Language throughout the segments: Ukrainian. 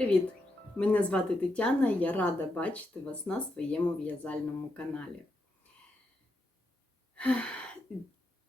Привіт! Мене звати Тетяна і я рада бачити вас на своєму в'язальному каналі.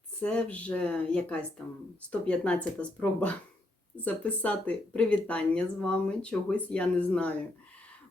Це вже якась там 115-та спроба записати привітання з вами. Чогось я не знаю.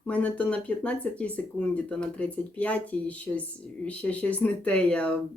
У мене то на 15 секунді, то на 35 і щось, ще щось не те я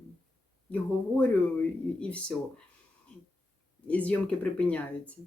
говорю, і, і все. І зйомки припиняються.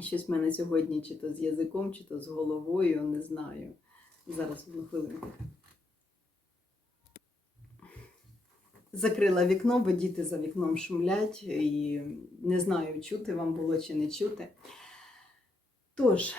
Щось в мене сьогодні чи то з язиком, чи то з головою, не знаю. Зараз одну хвилинку. Закрила вікно, бо діти за вікном шумлять і не знаю, чути вам було чи не чути. Тож,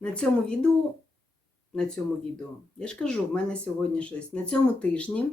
на цьому відео, на цьому відео, я ж кажу, в мене сьогодні щось. На цьому тижні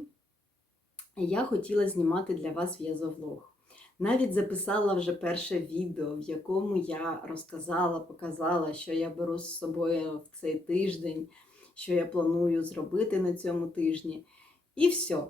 я хотіла знімати для вас в'язовлог. Навіть записала вже перше відео, в якому я розказала, показала, що я беру з собою в цей тиждень, що я планую зробити на цьому тижні. І все.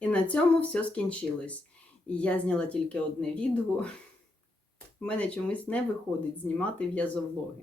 І на цьому все скінчилось. І я зняла тільки одне відео. У мене чомусь не виходить знімати в'язовлоги.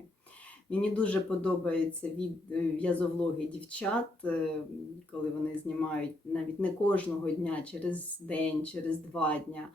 Мені дуже подобаються від в'язовлоги дівчат, е, коли вони знімають навіть не кожного дня, через день, через два дня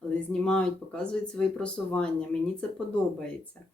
але знімають, показують свої просування. Мені це подобається.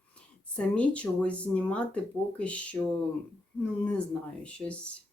Самі чогось знімати поки що, ну, не знаю, щось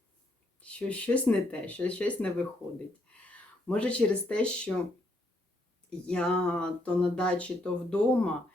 щось, щось не те, щось, щось не виходить. Може, через те, що я то на дачі, то вдома,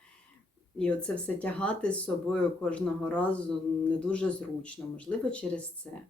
і оце все тягати з собою кожного разу не дуже зручно, можливо, через це.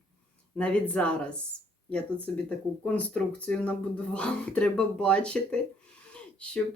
Навіть зараз я тут собі таку конструкцію набудувала, треба бачити щоб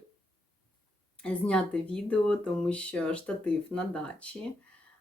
зняти відео, тому що штатив на дачі,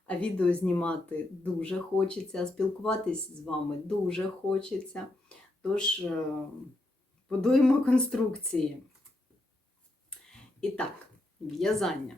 а відео знімати дуже хочеться, спілкуватись з вами дуже хочеться. Тож, е, будуємо конструкції. І так, в'язання.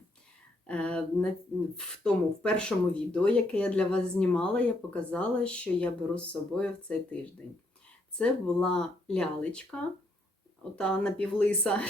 Е, в тому в першому відео, яке я для вас знімала, я показала, що я беру з собою в цей тиждень. Це була лялечка, ота напівлиса,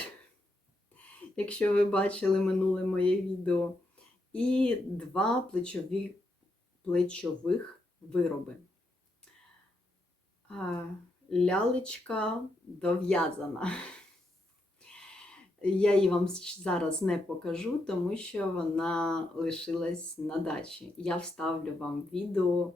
якщо ви бачили минуле моє відео, і два плечові, плечових вироби. Лялечка дов'язана. Я її вам зараз не покажу, тому що вона лишилась на дачі. Я вставлю вам відео.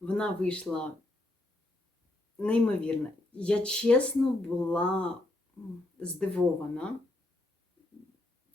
Вона вийшла неймовірна. Я чесно була здивована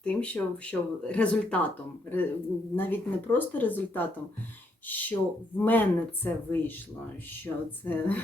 тим, що що результатом, навіть не просто результатом, що в мене це вийшло, що це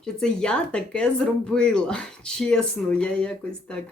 що це я таке зробила. Чесно, я якось так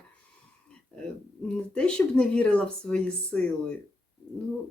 не те, щоб не вірила в свої сили. ну,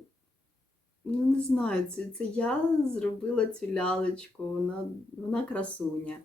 Ну, не знаю, це це я зробила цю лялечку, вона вона красуня.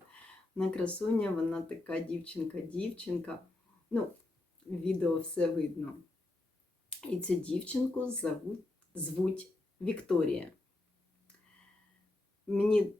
Вона красуня, вона така дівчинка-дівчинка. Ну, відео все видно. І цю дівчинку звуть, звуть Вікторія. Мені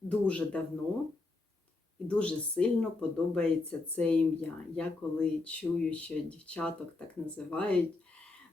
дуже давно і дуже сильно подобається це ім'я. Я коли чую, що дівчаток так називають,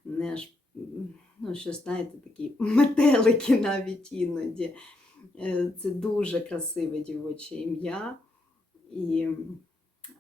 мене аж ну, що знаєте, такі метелики навіть іноді. Е, це дуже красиве дівоче ім'я. І,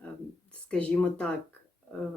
е, скажімо так, е,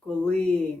коли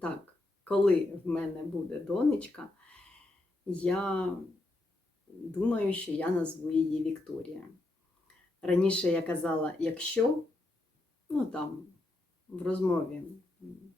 так, коли в мене буде донечка, я думаю, що я назву її Вікторія. Раніше я казала, якщо, ну там в розмові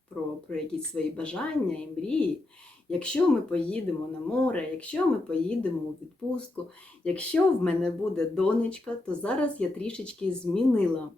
про, про якісь свої бажання і мрії. Якщо ми поїдемо на море, якщо ми поїдемо у відпустку, якщо в мене буде донечка, то зараз я трішечки змінила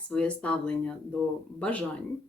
своє ставлення до бажань.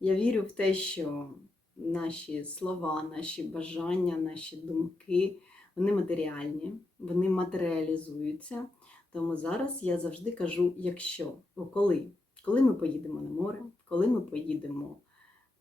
Я вірю в те, що наші слова, наші бажання, наші думки, вони матеріальні, вони матеріалізуються. Тому зараз я завжди кажу, якщо, коли коли ми поїдемо на море, коли ми поїдемо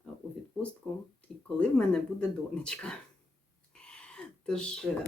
е, у відпустку і коли в мене буде донечка. Тож, е,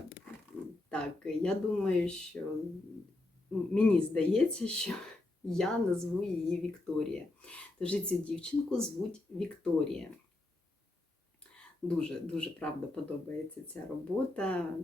так, я думаю, що мені здається, що я назву її Вікторія. Тож і цю дівчинку звуть Вікторія. Дуже, дуже правда подобається ця робота.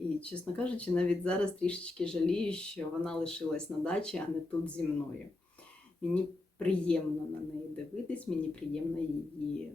І, чесно кажучи, навіть зараз трішечки жалію, що вона лишилась на дачі, а не тут зі мною. Мені приємно на неї дивитись, мені приємно її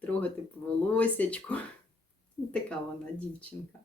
трогати по волосячку. Така вона дівчинка.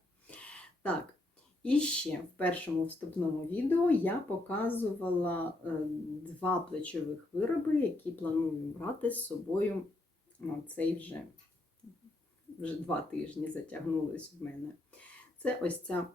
Так, і ще в першому вступному відео я показувала е, два плечових вироби, які планую брати з собою на цей вже, вже два тижні затягнулись в мене. Це ось ця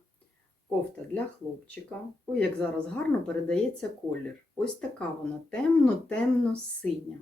кофта для хлопчика. Ой, як зараз гарно передається колір. Ось така вона темно-темно-синя.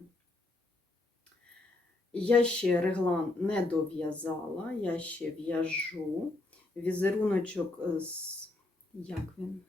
Я ще реглан не дов'язала, я ще в'яжу. Візеруночок з як він?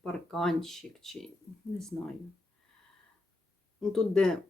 Парканчик чи не знаю. Ну, Тут де е,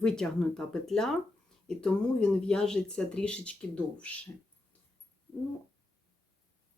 витягнута петля, і тому він в'яжеться трішечки довше. Ну,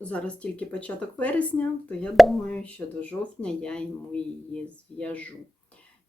зараз тільки початок вересня, то я думаю, що до жовтня я йому її зв'яжу.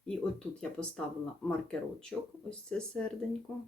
І от тут я поставила маркерочок, ось це серденько.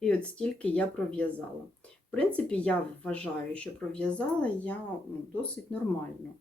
І от стільки я пров'язала. В принципі, я вважаю, що пров'язала я ну, досить нормально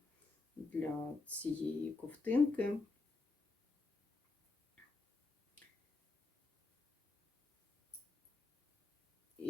для цієї ковтинки.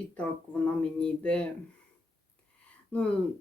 І так вона мені йде. Ну,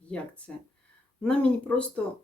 як це? Вона мені просто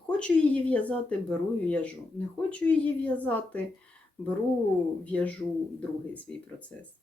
хочу її в'язати, беру і в'яжу. Не хочу її в'язати, беру, в'яжу другий свій процес.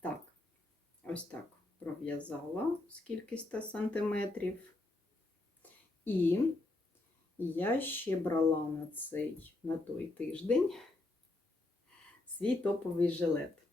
Так, ось так пров'язала скількись сантиметрів. І я ще брала на цей, на той тиждень свій топовий жилет.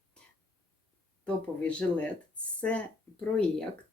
Топовий жилет це проєкт,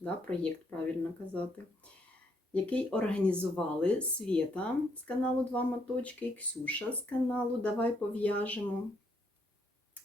да, проєкт, правильно казати, який організували Свєта з каналу Два моточки і Ксюша з каналу Давай пов'яжемо.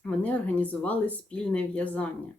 Вони організували спільне в'язання.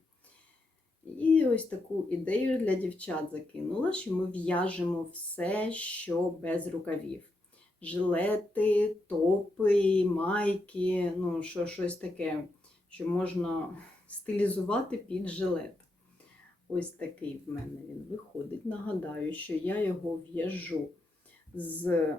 І ось таку ідею для дівчат закинула, що ми в'яжемо все, що без рукавів. Жилети, топи, майки, ну, що, щось таке, що можна стилізувати під жилет. Ось такий в мене він виходить. Нагадаю, що я його в'яжу з,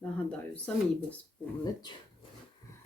нагадаю, самі би вспомнить,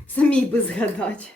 самі би згадать.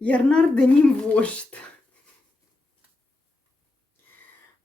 Ярнар Денім Вождь.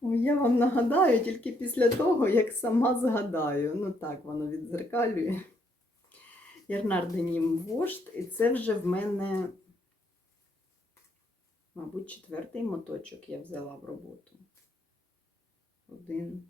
Ой, я вам нагадаю тільки після того, як сама згадаю. Ну так, воно відзеркалює. Ярнар Денім Вождь, і це вже в мене, мабуть, четвертий моточок я взяла в роботу. Один.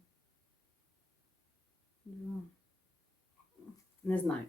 Два. Не знаю.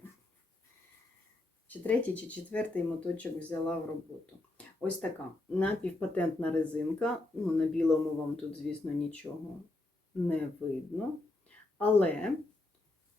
Чи третій, чи четвертий моточок взяла в роботу. Ось така напівпатентна резинка. Ну, на білому вам тут, звісно, нічого не видно. Але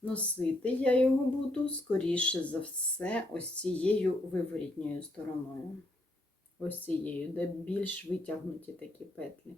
носити я його буду, скоріше за все, ось цією виворітньою стороною. Ось цією, де більш витягнуті такі петлі.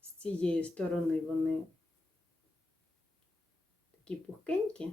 З цієї сторони вони такі пухкенькі,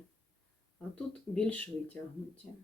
а тут більш витягнуті.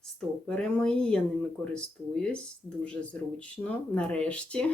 Стопери мої, я ними користуюсь дуже зручно, нарешті.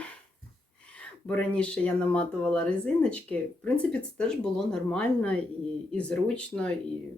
Бо раніше я наматувала резиночки. В принципі, це теж було нормально і, і зручно, і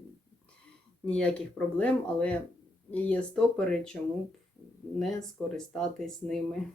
ніяких проблем, але є стопери, чому б не скористатись ними.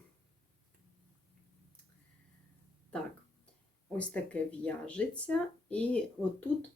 Так, ось таке в'яжеться. І отут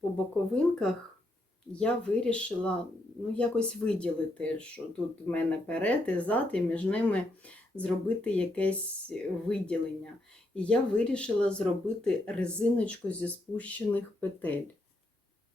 по боковинках я вирішила ну, якось виділити, що тут в мене перед і зад, і між ними зробити якесь виділення. І я вирішила зробити резиночку зі спущених петель.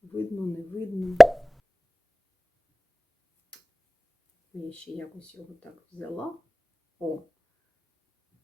Видно, не видно. Я ще якось його так взяла. О,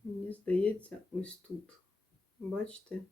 мені здається, ось тут. Бачите?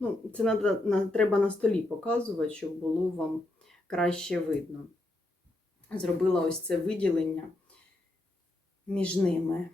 Ну, це надо, на, треба на столі показувати, щоб було вам краще видно. Зробила ось це виділення між ними.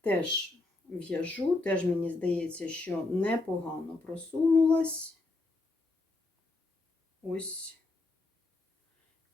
Теж в'яжу, теж мені здається, що непогано просунулась. Ось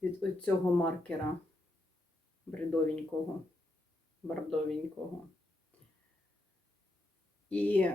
від цього маркера бредовенького, бордовенького. І,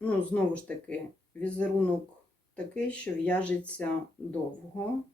ну, знову ж таки, візерунок такий, що в'яжеться довго,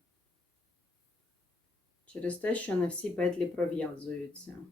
через те, що не всі петлі пров'язуються.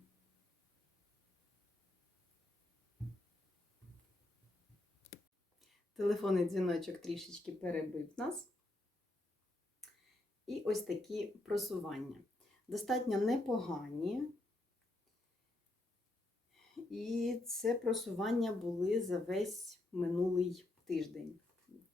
Телефонний дзвіночок трішечки перебив нас. І ось такі просування. Достатньо непогані. І це просування були за весь минулий тиждень.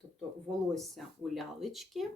Тобто волосся у лялечки,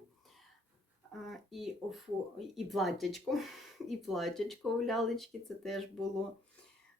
і, офо, і платтячко, і платтячко у лялечки це теж було.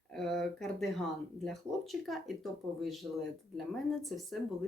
Е, Кардиган для хлопчика і топовий жилет для мене це все були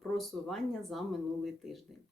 просування за минулий тиждень.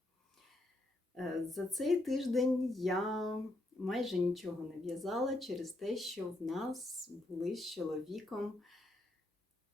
Е, За цей тиждень я майже нічого не в'язала через те, що в нас були з чоловіком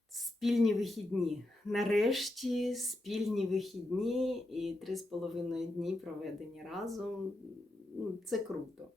спільні вихідні. Нарешті спільні вихідні і три з половиною дні проведені разом. Ну, Це круто.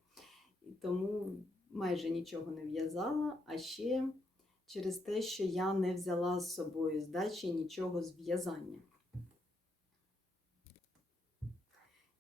І тому майже нічого не в'язала, а ще через те, що я не взяла з собою з дачі нічого з в'язання.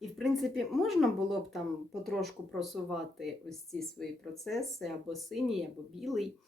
І, в принципі, можна було б там потрошку просувати ось ці свої процеси, або синій, або білий.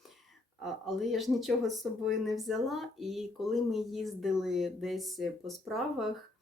Але я ж нічого з собою не взяла, і коли ми їздили десь по справах,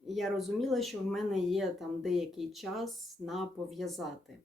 я розуміла, що в мене є там деякий час на пов'язати.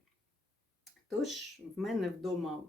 Тож в мене вдома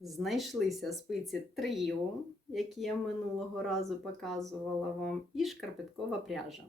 знайшлися спиці Тріо, які я минулого разу показувала вам, і шкарпеткова пряжа.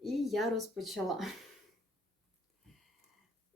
І я розпочала.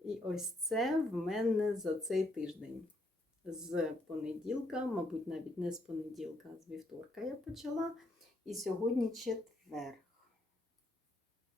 І ось це в мене за цей тиждень. З понеділка, мабуть, навіть не з понеділка, а з вівторка я почала. І сьогодні четверг.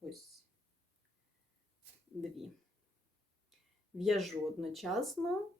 Ось дві. В'яжу одночасно,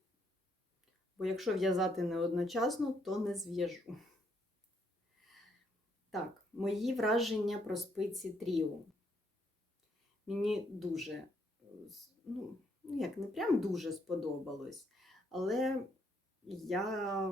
бо якщо в'язати не одночасно, то не зв'яжу. Так, мої враження про спиці Тріо. Мені дуже, е, ну, ну, як не прям дуже сподобалось, але я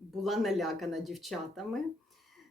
була налякана дівчатами.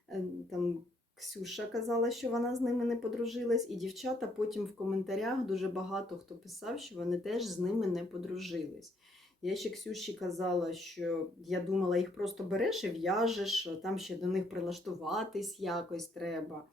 Е, Там Ксюша казала, що вона з ними не подружилась, і дівчата потім в коментарях дуже багато хто писав, що вони теж з ними не подружились. Я ще Ксюші казала, що я думала, їх просто береш і в'яжеш, там ще до них прилаштуватись якось треба.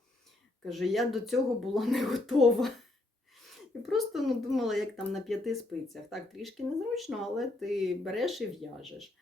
Каже, я до цього була не готова. І просто ну, думала, як там на п'яти спицях. Так, трішки незручно, але ти береш і в'яжеш.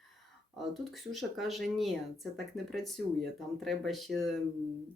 А тут Ксюша каже: ні, це так не працює, там треба ще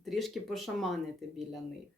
трішки пошаманити біля них.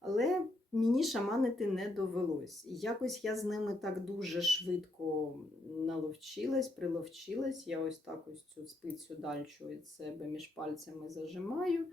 Але мені шаманити не довелось. І якось я з ними так дуже швидко наловчилась, приловчилась. Я ось так ось цю спицю дальшу від себе між пальцями зажимаю.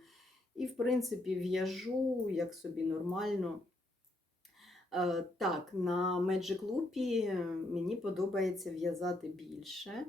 І, в принципі, в'яжу як собі нормально. Е, Так, на Magic Loop мені подобається в'язати більше.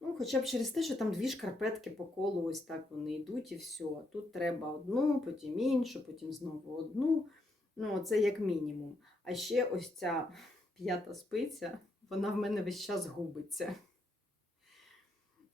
Ну, хоча б через те, що там дві шкарпетки по колу ось так вони йдуть і все. Тут треба одну, потім іншу, потім знову одну. Ну, це як мінімум. А ще ось ця п'ята спиця, вона в мене весь час губиться.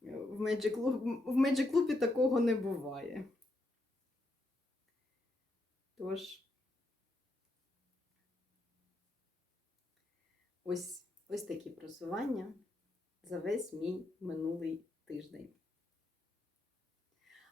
В Magic Loop, такого не буває. Тож, ось, ось такі просування за весь мій минулий тиждень.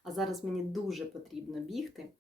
А зараз мені дуже потрібно бігти,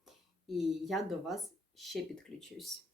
і я до вас ще підключусь.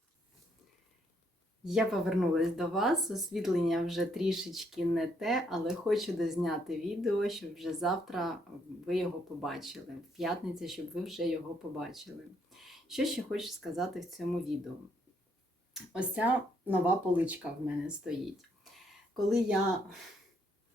Я повернулася до вас. Освітлення вже трішечки не те, але хочу дозняти відео, щоб вже завтра ви його побачили. В п'ятницю, щоб ви вже його побачили. Що ще хочу сказати в цьому відео? Ось ця нова поличка в мене стоїть. Коли я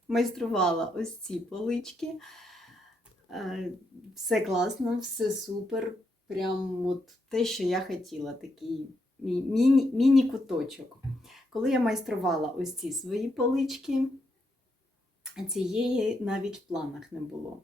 майструвала ось ці полички. Е, Все класно, все супер. Прям от те, що я хотіла, такий міні- міні-куточок. Коли я майструвала ось ці свої полички, цієї навіть в планах не було.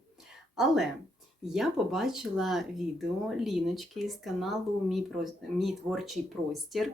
Але я побачила відео Ліночки з каналу Мій, Прос- Мій творчий простір.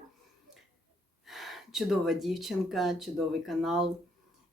Чудова дівчинка, чудовий канал.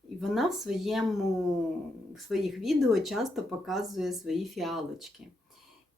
І вона в, своєму, в своїх відео часто показує свої фіалочки.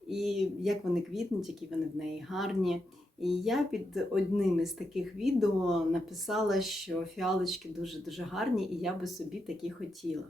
І як вони квітнуть, які вони в неї гарні. І я під одним із таких відео написала, що фіалочки дуже-дуже гарні, і я би собі такі хотіла.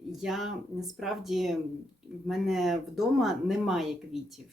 Я насправді в мене вдома немає квітів.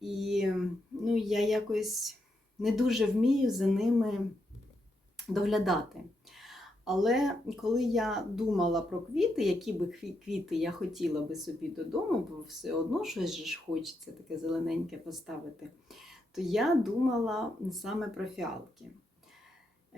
І ну, я якось не дуже вмію за ними доглядати. Але коли я думала про квіти, які би квіти я хотіла би собі додому, бо все одно щось ж хочеться таке зелененьке поставити, то я думала саме про фіалки.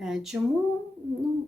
Е, Чому? Ну,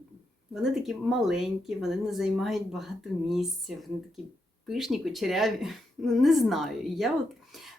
вони такі маленькі, вони не займають багато місця, вони такі пишні, кучеряві. Ну, не знаю. Я от,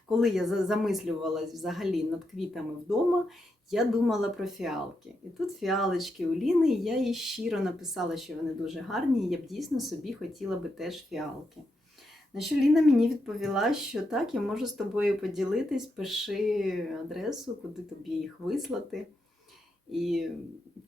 коли я за- замислювалась взагалі над квітами вдома, я думала про фіалки. І тут фіалочки у Ліни, і я їй щиро написала, що вони дуже гарні, і я б дійсно собі хотіла би теж фіалки. На що Ліна мені відповіла, що так, я можу з тобою поділитись, пиши адресу, куди тобі їх вислати. І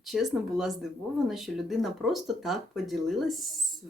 чесно була здивована, що людина просто так поділилась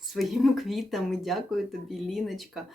своїми квітами. Дякую тобі, Ліночка.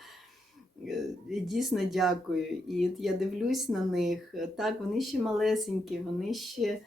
Дійсно дякую. І от я дивлюсь на них. Так, вони ще малесенькі, вони ще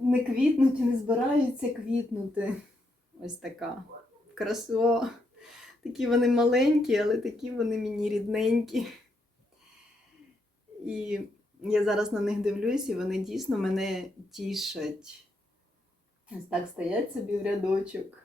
не квітнуть і не збираються квітнути. Ось така красо. Такі вони маленькі, але такі вони мені рідненькі. І я зараз на них дивлюсь, і вони дійсно мене тішать. Ось так стоять собі в рядочок.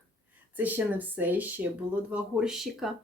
Це ще не все. Ще було два горщика,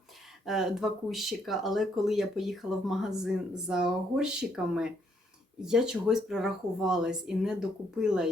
два кущика. Але коли я поїхала в магазин за горщиками, я чогось прорахувалась і не докупила.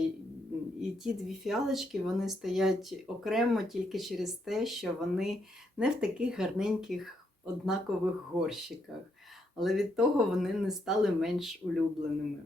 І ті дві фіалочки вони стоять окремо тільки через те, що вони не в таких гарненьких однакових горщиках. Але від того вони не стали менш улюбленими.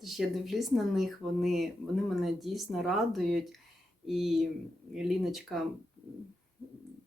Тож я дивлюсь на них, вони, вони мене дійсно радують. І Ліночка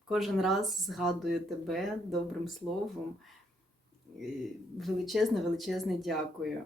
кожен раз згадує тебе добрим словом. Величезне, величезне дякую.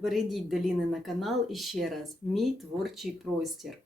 Перейдіть до Ліни на канал і ще раз, мій творчий простір.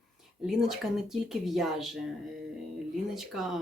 Ліночка не тільки в'яже, е, Ліночка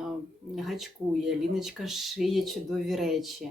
гачкує, Ліночка шиє чудові речі.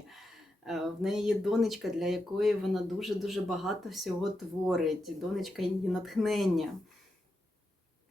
Е, В неї є донечка, для якої вона дуже-дуже багато всього творить. Донечка її натхнення.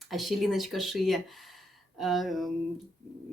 А ще Ліночка шиє е,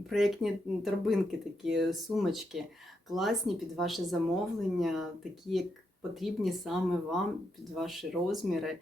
проєктні торбинки, такі сумочки, класні під ваше замовлення, такі, як потрібні саме вам, під ваші розміри.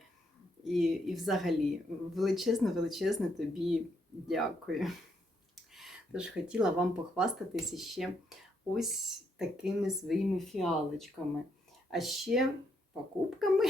І, і взагалі, величезне, величезне тобі дякую. Тож хотіла вам похвастатися ще ось такими своїми фіалочками. А ще покупками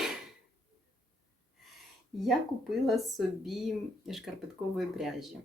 я купила собі шкарпеткової пряжі.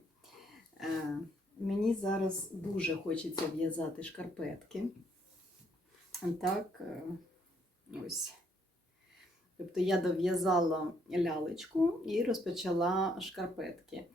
Е, Мені зараз дуже хочеться в'язати шкарпетки. Так, е, ось. Тобто я дов'язала лялечку і розпочала шкарпетки.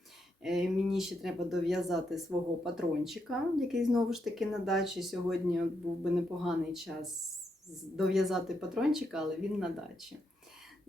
Е, Мені ще треба дов'язати свого патрончика, який знову ж таки на дачі. Сьогодні був би непоганий час дов'язати патрончика, але він на дачі.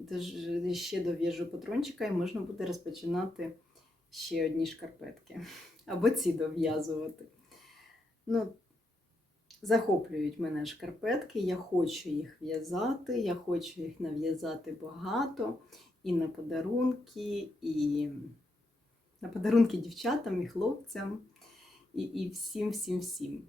Тож ще дов'яжу патрончика і можна буде розпочинати ще одні шкарпетки. Або ці дов'язувати. Ну, захоплюють мене шкарпетки, я хочу їх в'язати, я хочу їх нав'язати багато і на подарунки, і на подарунки дівчатам і хлопцям, і, і всім, всім, всім.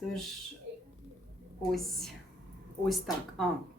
Тож, ось, ось так. А.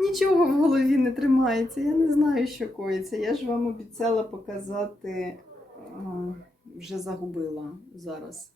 Нічого в голові не тримається, я не знаю, що коїться. Я ж вам обіцяла показати, вже загубила зараз.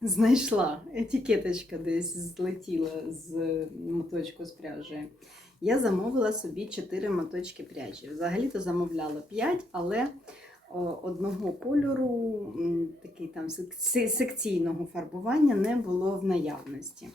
Знайшла етикеточка десь злетіла з моточку з пряжі. я замовила собі 4 моточки пряжі. Взагалі-то замовляла 5, але одного кольору, такий там секційного фарбування не було в наявності.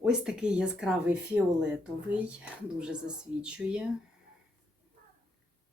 Ось такий яскравий фіолетовий, дуже засвічує.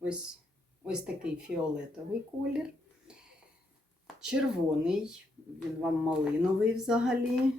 Ось, ось такий фіолетовий колір. Червоний, він вам малиновий взагалі.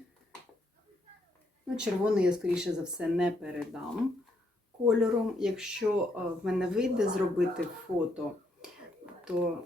Ну, червоний я, скоріше за все, не передам кольором. Якщо е, в мене вийде зробити фото, то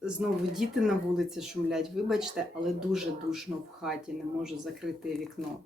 знову діти на вулиці шумлять, вибачте, але дуже душно в хаті, не можу закрити вікно.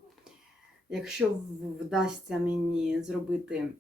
Якщо вдасться мені зробити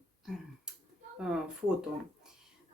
е, фото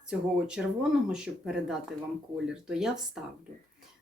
цього червоного, щоб передати вам колір, то я вставлю.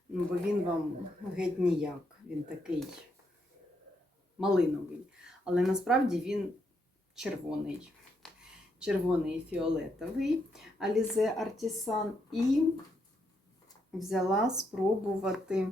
Ну, бо він вам геть ніяк. Він такий малиновий. Але насправді він червоний. Червоний фіолетовий Alize Artisan. І взяла спробувати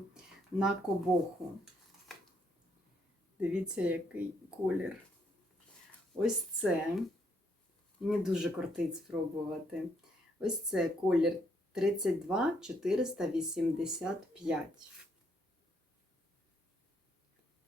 на кобоху. Дивіться, який колір. Ось це. Мені дуже кортить спробувати. Ось це колір 32 485.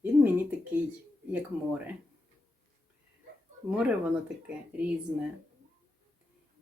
Він мені такий, як море. Море воно таке різне.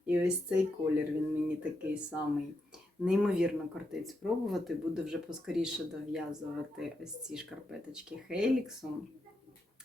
І ось цей колір він мені такий самий. Неймовірно кортить спробувати. Буду вже поскоріше дов'язувати ось ці шкарпеточки Хейліксом,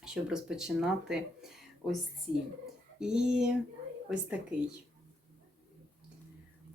щоб розпочинати ось ці. І ось такий.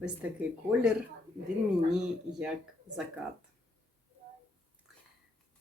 Ось такий колір, він мені як закат.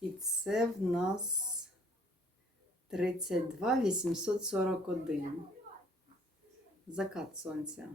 І це в нас 32 841. Закат сонця.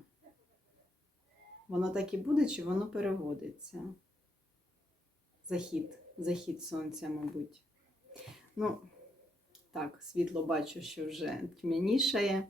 Воно так і буде, чи воно переводиться? Захід, захід сонця, мабуть. Ну, так, світло бачу, що вже тьмянішає.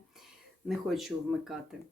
Не хочу вмикати.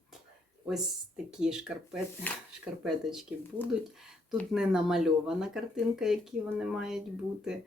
Ось такі шкарпет, шкарпеточки будуть. Тут не намальована картинка, які вони мають бути.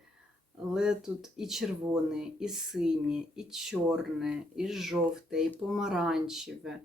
Але тут і червоне, і синє, і чорне, і жовте, і помаранчеве.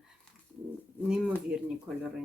Неймовірні кольори.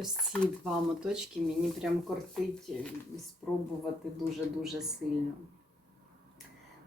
Ось ці два моточки мені прям кортить спробувати дуже-дуже сильно.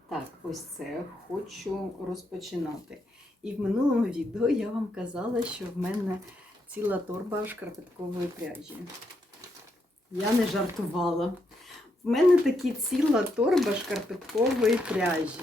Так, ось це хочу розпочинати. І в минулому відео я вам казала, що в мене ціла торба шкарпеткової пряжі. Я не жартувала. В мене такі ціла торба шкарпеткової пряжі.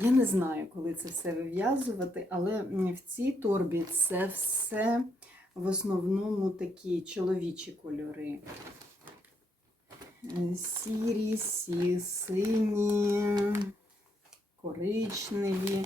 Я не знаю, коли це все вив'язувати, але в цій торбі це все в основному такі чоловічі кольори. Е, Сірі, сі, сині, коричневі,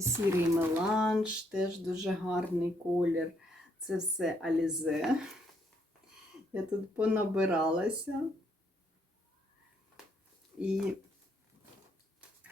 сірий меланж, теж дуже гарний колір. Це все Алізе. Я тут понабиралася. І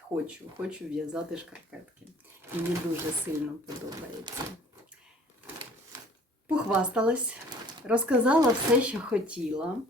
хочу, хочу в'язати шкарпетки. Мені дуже сильно подобається. Похвасталась, розказала все, що хотіла.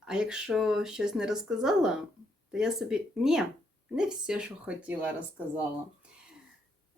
А якщо щось не розказала, то я собі ні, не все, що хотіла, розказала.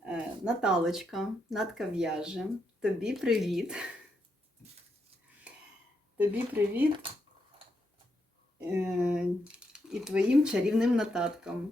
Е, Наталочка, Натка в'яже, тобі привіт. Тобі привіт е, і твоїм чарівним нотаткам.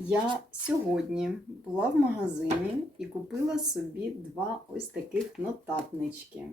Я сьогодні була в магазині і купила собі два ось таких нотатнички.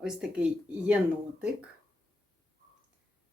Ось такий єнотик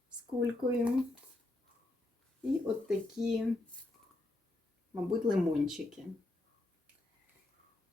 з кулькою. І от такі, мабуть, лимончики.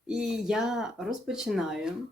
І я розпочинаю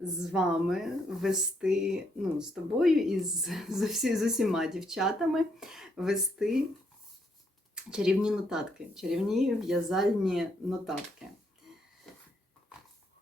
з вами вести, ну, з тобою і з, з, усі, з усіма дівчатами вести чарівні нотатки, чарівні в'язальні нотатки.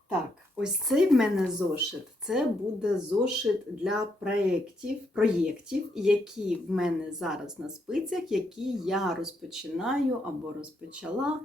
Так, ось цей в мене зошит. Це буде зошит для проєктів, проєктів, які в мене зараз на спицях, які я розпочинаю або розпочала.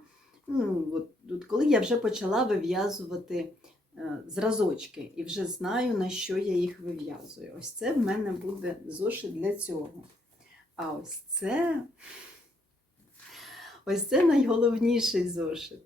Ну, от, от коли я вже почала вив'язувати е, зразочки і вже знаю, на що я їх вив'язую. Ось це в мене буде зошит для цього. А ось це. Ось це найголовніший зошит.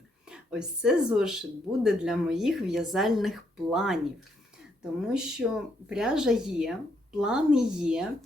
Ось це зошит буде для моїх в'язальних планів. Тому що пряжа є, плани є,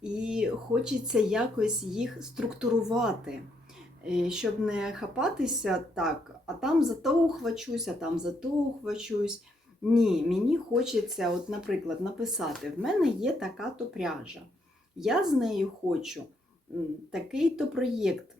і хочеться якось їх структурувати, е, щоб не хапатися так, а там за то ухвачусь, а там за то ухвачусь. Ні, мені хочеться, от, наприклад, написати: в мене є така-то пряжа. Я з нею хочу такий-то проєкт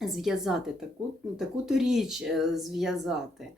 зв'язати, таку, таку-то річ е, зв'язати.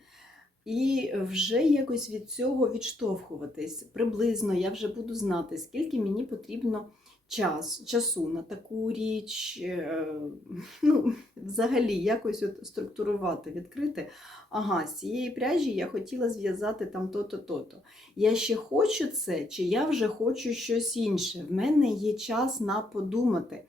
І вже якось від цього відштовхуватись. Приблизно я вже буду знати, скільки мені потрібно час, часу на таку річ, е, ну, взагалі якось от структурувати, відкрити. Ага, з цієї пряжі я хотіла зв'язати там то-то, то-то. Я ще хочу це, чи я вже хочу щось інше. В мене є час на подумати,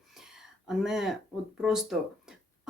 а не от просто.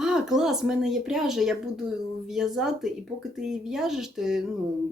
А, клас, в мене є пряжа, я буду в'язати, і поки ти її в'яжеш, ти ну,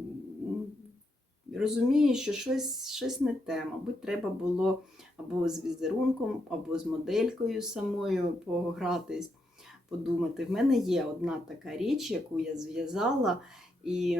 розумієш, що щось, щось не те. Мабуть, треба було або з візерунком, або з моделькою самою погратись, подумати. В мене є одна така річ, яку я зв'язала, і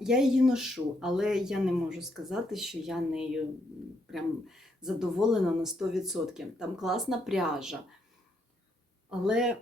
я її ношу, але я не можу сказати, що я нею прям задоволена на 100%. Там класна пряжа. Але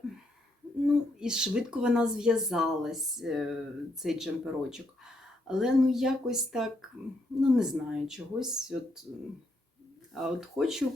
ну, і швидко вона зв'язалась, е, цей джемперочок. Але ну якось так, ну не знаю, чогось. От, а от хочу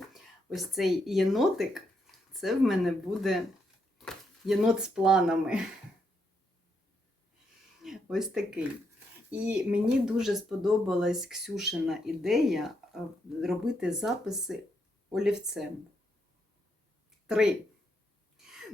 ось цей єнотик, це в мене буде єнот з планами. Ось такий. І мені дуже сподобалась Ксюшина ідея е, робити записи олівцем. Три.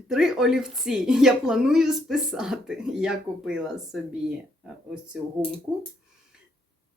Три олівці я планую списати. Я купила собі е, ось цю гумку,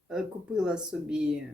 е, купила собі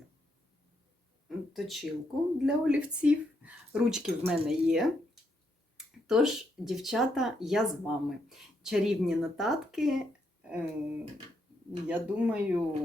точилку для олівців. Ручки в мене є. Тож, дівчата, я з вами. Чарівні нотатки, е, я думаю,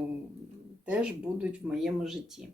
теж будуть в моєму житті.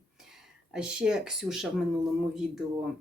А ще Ксюша в минулому відео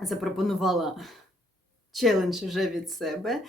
запропонувала челендж вже від себе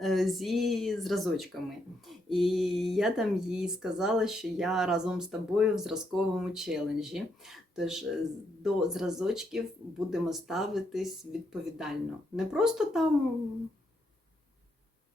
е, зі зразочками. І я там їй сказала, що я разом з тобою в зразковому челенджі. Тож е, до зразочків будемо ставитись відповідально. Не просто там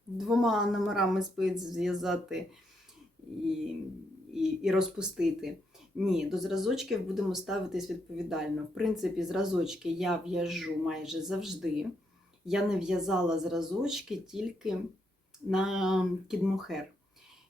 двома номерами спиць зв'язати і, і, і розпустити. Ні, до зразочків будемо ставитись відповідально. В принципі, зразочки я в'яжу майже завжди. Я не в'язала зразочки тільки на кідмохер.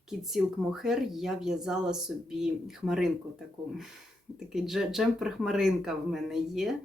Кідсілк мохер я в'язала собі хмаринку таку. Такий джемпер-хмаринка в мене є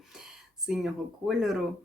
синього кольору.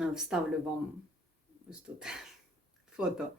Е, Вставлю вам ось тут фото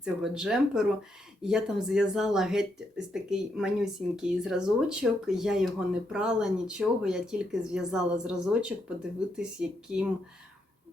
цього джемперу. Я там зв'язала геть ось такий манюсінький зразочок. Я його не прала, нічого. Я тільки зв'язала зразочок, подивитись, яким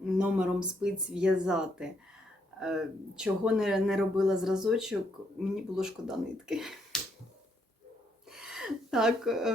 номером спиць в'язати. Е, Чого не, не робила зразочок, мені було шкода нитки. Так, е,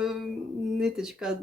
ниточка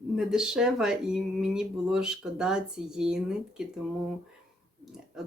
не дешева, і мені було шкода цієї нитки, тому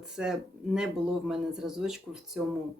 це не було в мене зразочку в цьому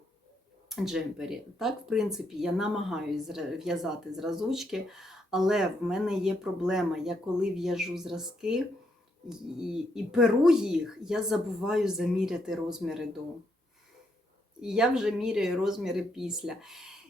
джемпері. Так, в принципі, я намагаюся в'язати зразочки, але в мене є проблема. Я коли в'яжу зразки і, і перу їх, я забуваю заміряти розміри до. І я вже міряю розміри після.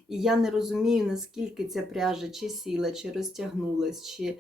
І я не розумію, наскільки ця пряжа чи сіла, чи розтягнулась, чи,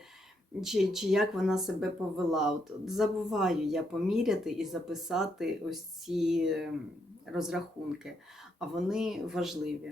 чи, чи як вона себе повела. От, забуваю я поміряти і записати ось ці ем, розрахунки, а вони важливі.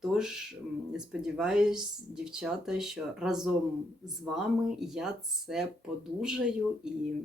Тож, сподіваюсь, дівчата, що разом з вами я це подужаю і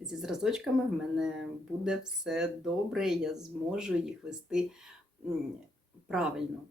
зі зразочками в мене буде все добре, і я зможу їх вести правильно.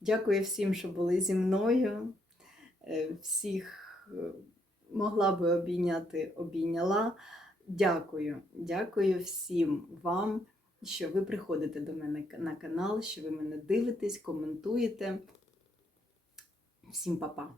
Дякую всім, що були зі мною. Е, Всіх е, могла би обійняти, обійняла. Дякую, дякую всім вам, що ви приходите до мене на канал, що ви мене дивитесь, коментуєте. Всім па-па!